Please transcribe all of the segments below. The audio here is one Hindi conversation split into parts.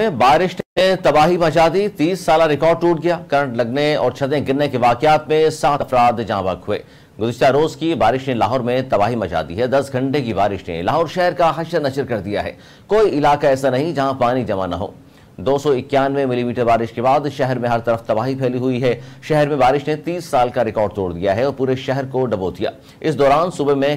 में बारिश ने तबाही मचा दी। तीस साल रिकॉर्ड टूट गया। करंट लगने और छतें गिरने के वाकत में सात अफराद जहाँ बक हुए। गुजशत रोज की बारिश ने लाहौर में तबाही मचा दी है। दस घंटे की बारिश ने लाहौर शहर का हशर नशर कर दिया है। कोई इलाका ऐसा नहीं जहाँ पानी जमा न हो। दो सौ इक्यानवे मिलीमीटर बारिश के बाद शहर में हर तरफ़ तबाही फैली हुई है। शहर में बारिश ने तीस साल का रिकॉर्ड तोड़ दिया है और पूरे शहर को डबो दिया इस दौरान सुबह में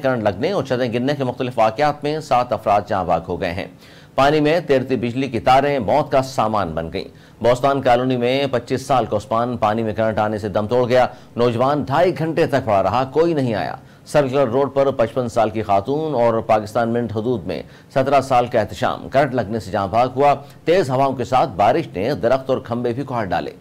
करंट लगने और छतें गिरने के मुख्तलिफ़ वाकत में सात अफराद जहाँ बाग हो गए हैं। पानी में तैरती बिजली की तारें मौत का सामान बन गई। बोस्तान कॉलोनी में 25 साल का उस्मान पानी में करंट आने से दम तोड़ गया। नौजवान ढाई घंटे तक पड़ा रहा, कोई नहीं आया। सर्कुलर रोड पर पचपन साल की खातून और पाकिस्तान मिंट हदूद में सत्रह साल का एहतशाम करंट लगने से जहाँ भाग हुआ, तेज हवाओं के साथ बारिश ने दरख्त और खंबे भी कुहाड़ डाले।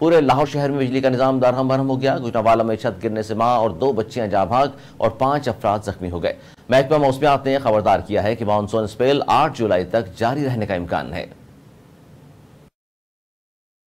पूरे लाहौर शहर में बिजली का निज़ाम दरहम बरहम हो गया। गुजरावाला में छत गिरने से माँ और दो बच्चियाँ जहाँ भाग और पाँच अफराद जख्मी हो गए। महकमा मौसमियात ने खबरदार किया है कि मानसून स्पेल आठ जुलाई तक जारी रहने का इम्कान है।